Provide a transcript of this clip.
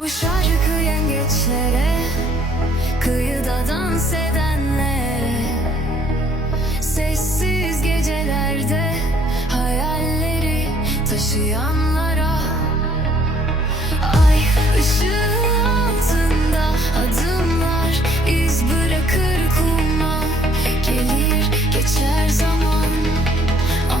Bu Koşar yengeçlere Kıyıda dans edenlere Sessiz gecelerde Hayalleri taşıyan